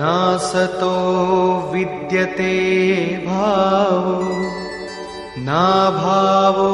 नासतो विद्यते भावो नाभावो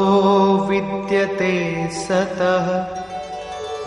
विद्यते सतः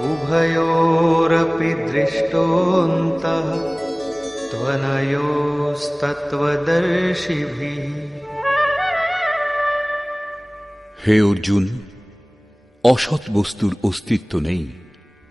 उभयोरपि दृष्टोऽन्तः त्वनयोस्तत्त्वदर्शिभिः হে অর্জুন অসৎ বস্তুর অস্তিত্ব নেই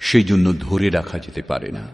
সেই জন্য ধরে রাখা যেতে পারে না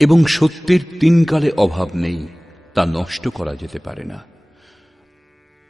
এবং সত্যের তিনকালে অভাব নেই, তা নষ্ট করা যেতে পারে না।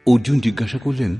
অর্জুন জিজ্ঞাসা করলেন,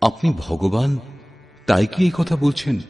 আপনি ভগবান, তাই কি এই কথা বলছেন?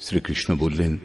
শ্রীকৃষ্ণ বললেন,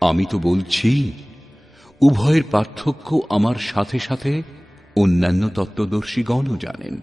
আমি তো বলছি, উভয়ের পার্থক্য আমার সাথে সাথে অন্যান্য তত্ত্বদর্শীগণও জানেন।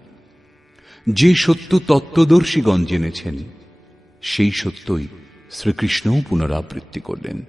যে সত্য তত্ত্বদর্শীগণ জেনেছেন, সেই সত্যই শ্রীকৃষ্ণও পুনরাবৃত্তি করলেন।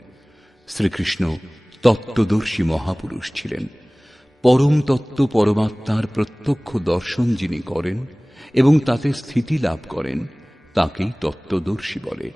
শ্রীকৃষ্ণ তত্ত্বদর্শী মহাপুরুষ ছিলেন। পরম তত্ত্ব পরমাত্মার প্রত্যক্ষ দর্শন যিনি করেন এবং তাতে স্থিতি লাভ করেন, তাকেই তত্ত্বদর্শী বলে।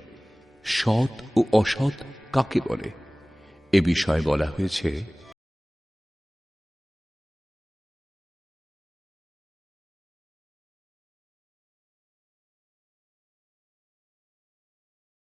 সৎ ও অসৎ কাকে বলে? এ বিষয়ে বলা হয়েছে